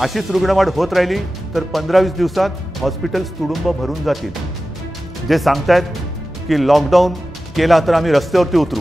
अशीच रुग्णवाढ होत राहिली तर पंधरा वीस दिवसात हॉस्पिटल्स तुडुंब भरून जातील. जे सांगतायत की लॉकडाऊन केला तर आम्ही रस्त्यावरती उतरू.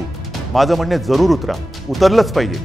माझं म्हणणे जरूर उतरा. उतरलंच पाहिजे.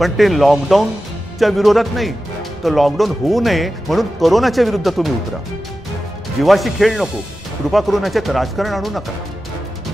पण ते लॉकडाऊनच्या विरोधात नाही. तर लॉकडाऊन होऊ नये म्हणून करोनाच्या विरुद्ध तुम्ही उतरा. जीवाशी खेळ नको. कृपा करून याच्यात राजकारण आणू नका.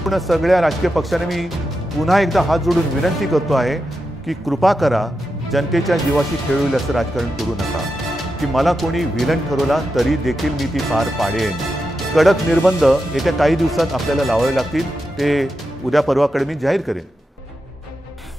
पूर्ण सगळ्या राजकीय पक्षाने मी पुन्हा एकदा हात जोडून विनंती करतो आहे की कृपा करा जनतेच्या जीवाशी खेळ असं राजकारण करू नका. की मला कोणी विलन ठरवला तरी देखील मी ती पार पाडेन. कडक निर्बंध येत्या काही दिवसात आपल्याला लावावे लागतील ते उद्या परवाकडे मी जाहीर करेन.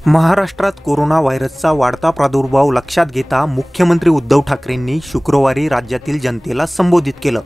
महाराष्ट्रात कोरोना व्हायरसचा वाढता प्रादुर्भाव लक्षात घेता मुख्यमंत्री उद्धव ठाकरेंनी शुक्रवारी राज्यातील जनतेला संबोधित केलं.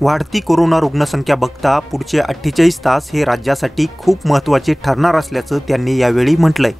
वाढती कोरोना रुग्णसंख्या बघता पुढचे अठ्ठेचाळीस तास हे राज्यासाठी खूप महत्त्वाचे ठरणार असल्याचं त्यांनी यावेळी म्हटलंय.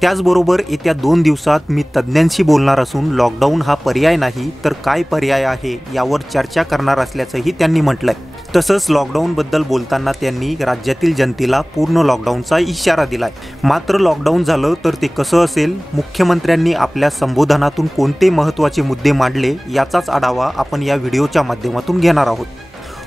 त्याचबरोबर येत्या दोन दिवसात मी तज्ज्ञांशी बोलणार असून लॉकडाऊन हा पर्याय नाही तर काय पर्याय आहे यावर चर्चा करणार असल्याचंही त्यांनी म्हटलंय. तसंच लॉकडाऊनबद्दल बोलताना त्यांनी राज्यातील जनतेला पूर्ण लॉकडाऊनचा इशारा दिलाय. मात्र लॉकडाऊन झालं तर ते कसं असेल? मुख्यमंत्र्यांनी आपल्या संबोधनातून कोणते महत्त्वाचे मुद्दे मांडले? याचाच आढावा आपण या व्हिडिओच्या माध्यमातून घेणार आहोत.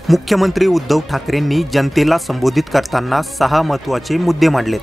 मुख्यमंत्री उद्धव ठाकरेंनी जनतेला संबोधित करताना सहा महत्त्वाचे मुद्दे मांडलेत.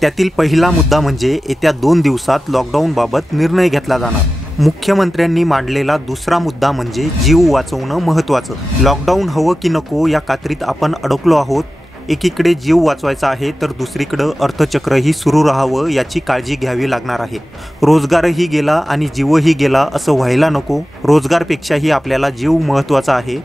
त्यातील पहिला मुद्दा म्हणजे येत्या दोन दिवसात लॉकडाऊनबाबत निर्णय घेतला जाणार. मुख्यमंत्र्यांनी मांडलेला दुसरा मुद्दा म्हणजे जीव वाचवणं महत्त्वाचं. लॉकडाऊन हवं की नको या कात्रीत आपण अडकलो आहोत. एकीकडे जीव वाचवायचा आहे तर दुसरीकडं अर्थचक्रही सुरू राहावं याची काळजी घ्यावी लागणार आहे. रोजगारही गेला आणि जीवही गेला असं व्हायला नको. रोजगारपेक्षाही आपल्याला जीव महत्त्वाचा आहे.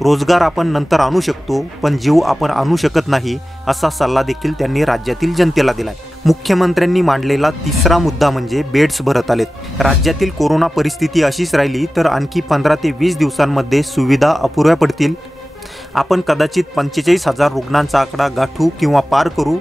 रोजगार आपण नंतर आणू शकतो पण जीव आपण आणू शकत नाही असा सल्ला देखील त्यांनी राज्यातील जनतेला दिलाय. मुख्यमंत्र्यांनी मांडलेला तिसरा मुद्दा म्हणजे बेड्स भरत आलेत. राज्यातील कोरोना परिस्थिती अशीच राहिली तर आणखी पंधरा ते वीस दिवसांमध्ये सुविधा अपुऱ्या पडतील? आपण कदाचित पंचेचाळीस हजार रुग्णांचा आकडा गाठू किंवा पार करू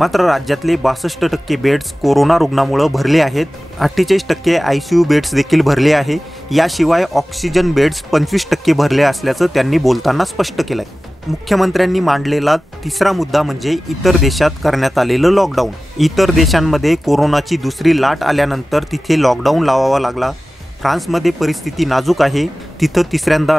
मात्र राज्यातले बासष्ट टक्के बेड्स कोरोना रुग्णामुळं भरले आहेत. अठ्ठेचाळीस टक्के आय सी यू बेड्स देखील भरले आहे. याशिवाय ऑक्सिजन बेड्स पंचवीस टक्के भरले असल्याचं त्यांनी बोलताना स्पष्ट केलं आहे मुख्यमंत्र्यांनी मांडलेला तिसरा मुद्दा म्हणजे इतर देशात करण्यात आलेलं लॉकडाऊन इतर देशांमध्ये कोरोनाची दुसरी लाट आल्यानंतर तिथे लॉकडाऊन लावावा लागला. फ्रान्समध्ये परिस्थिती नाजूक आहे. तिथं तिसऱ्यांदा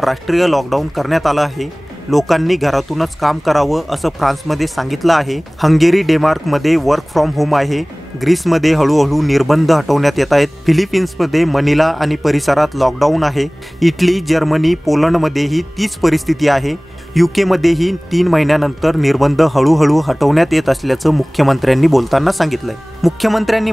राष्ट्रीय लॉकडाऊन करण्यात आलं आहे. लोकांनी घरातूनच काम करावं असं फ्रान्समध्ये सांगितलं आहे. हंगेरी डेन्मार्कमध्ये वर्क फ्रॉम होम आहे. ग्रीसमध्ये हळूहळू निर्बंध हटवण्यात येत आहेत. फिलिपिन्समध्ये मनिला आणि परिसरात लॉकडाऊन आहे. इटली जर्मनी पोलंडमध्येही तीच परिस्थिती आहे. यू केमध्येही तीन महिन्यानंतर निर्बंध हळूहळू हटवण्यात येत असल्याचं मुख्यमंत्र्यांनी बोलताना सांगितलंय. मुख्यमंत्र्यांनी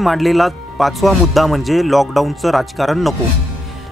मांडलेला पाचवा मुद्दा म्हणजे लॉकडाऊनचं राजकारण नको.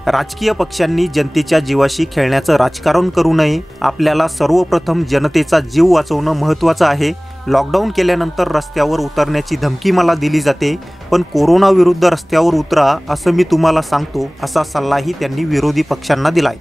राजकीय पक्षांनी जनतेच्या जीवाशी खेळण्याचं राजकारण करू नये. आपल्याला सर्वप्रथम जनतेचा जीव वाचवणं महत्त्वाचं आहे. लॉकडाऊन केल्यानंतर रस्त्यावर उतरण्याची धमकी मला दिली जाते पण कोरोनाविरुद्ध रस्त्यावर उतरा असं मी तुम्हाला सांगतो असा सल्लाही त्यांनी विरोधी पक्षांना दिलाय.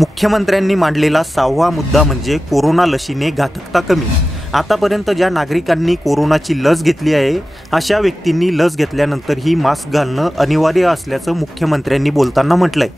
मुख्यमंत्र्यांनी मांडलेला सहावा मुद्दा म्हणजे कोरोना लशीने घातकता कमी. आतापर्यंत ज्या नागरिकांनी कोरोनाची लस घेतली आहे अशा व्यक्तींनी लस घेतल्यानंतरही मास्क घालणं अनिवार्य असल्याचं मुख्यमंत्र्यांनी बोलताना म्हटलंय.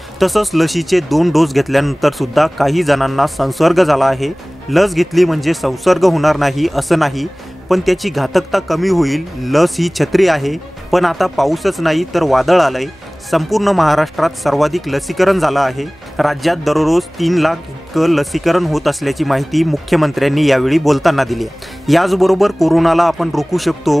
तसंच लशीचे दोन डोस घेतल्यानंतर सुद्धा काही जणांना संसर्ग झाला आहे. लस घेतली म्हणजे संसर्ग होणार नाही असं नाही पण त्याची घातकता कमी होईल लस ही छत्री आहे. पण आता पाऊसच नाही तर वादळ आलंय. संपूर्ण महाराष्ट्रात सर्वाधिक लसीकरण झालं आहे. राज्यात दररोज तीन लाख इतकं लसीकरण होत असल्याची माहिती मुख्यमंत्र्यांनी यावेळी बोलताना दिली. आहे याचबरोबर कोरोनाला आपण रोखू शकतो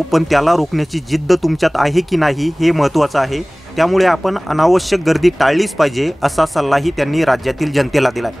पण त्याला रोखण्याची जिद्द तुमच्यात आहे की नाही हे महत्त्वाचं आहे. त्यामुळे आपण अनावश्यक गर्दी टाळलीच पाहिजे असा सल्लाही त्यांनी राज्यातील जनतेला दिलाय.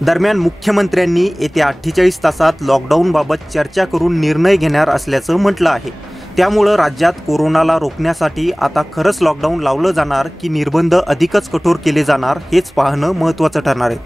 दरम्यान मुख्यमंत्र्यांनी येत्या अठ्ठेचाळीस तासात लॉकडाऊनबाबत चर्चा करून निर्णय घेणार असल्याचं म्हटलं आहे. त्यामुळं राज्यात कोरोनाला रोखण्यासाठी आता खरंच लॉकडाऊन लावलं जाणार की निर्बंध अधिकच कठोर केले जाणार हेच पाहणं महत्त्वाचं ठरणार आहे.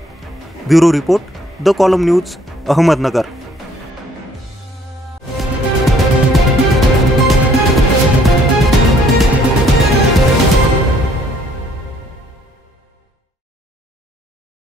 Bureau report the column news Ahmednagar.